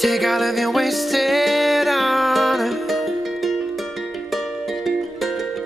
Take all of your wasted honor.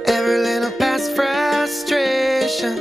Every little past frustration.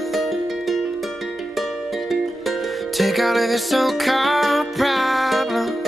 Take all of your so-called problems.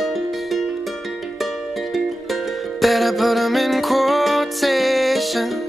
Better put them in quotations.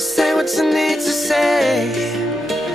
Say what you need to say.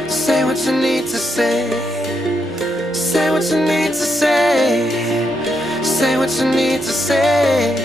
Say what you need to. Say what you need to say.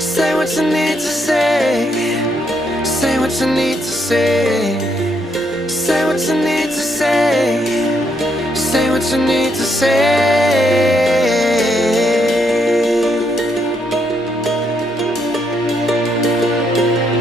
Say what you need to say. Say what you need to say. Say what you need to say. Say what you need to say.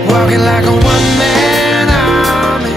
Walking like a one man army.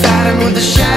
Fighting with the shadows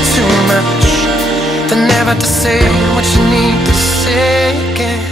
to too much than never to say what you need to say again.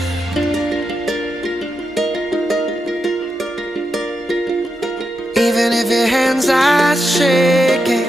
Even if your hands are shaking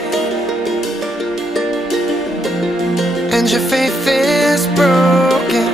and your faith is broken,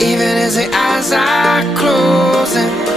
even as the eyes are closing.